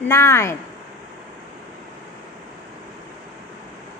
nine.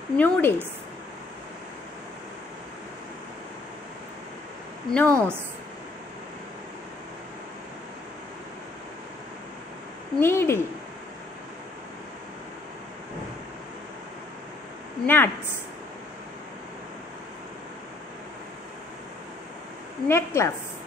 Noodles. Nose. Needle. Nuts. Necklace.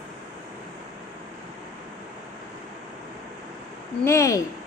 Nail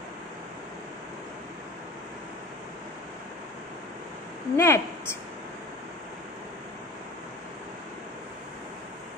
net.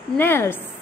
Nurse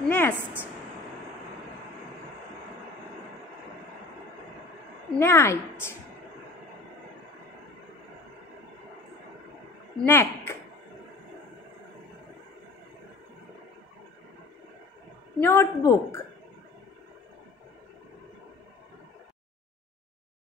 nest. Night. Neck. Notebook